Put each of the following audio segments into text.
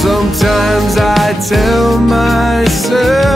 Sometimes I tell myself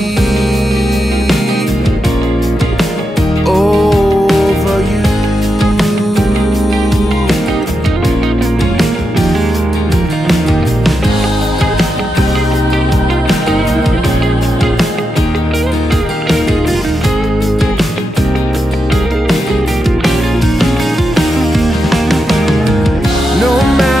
no matter